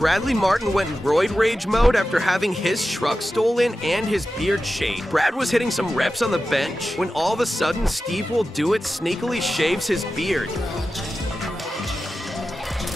Bradley Martyn went in roid rage mode after having his truck stolen and his beard shaved. Brad was hitting some reps on the bench when all of a sudden Steve will do it sneakily shaves his beard.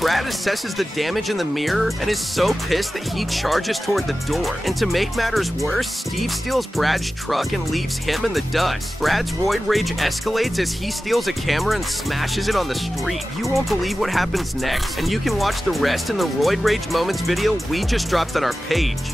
Brad assesses the damage in the mirror and is so pissed that he charges toward the door. And to make matters worse, Steve steals Brad's truck and leaves him in the dust. Brad's roid rage escalates as he steals a camera and smashes it on the street. You won't believe what happens next, and you can watch the rest in the roid rage moments video we just dropped on our page.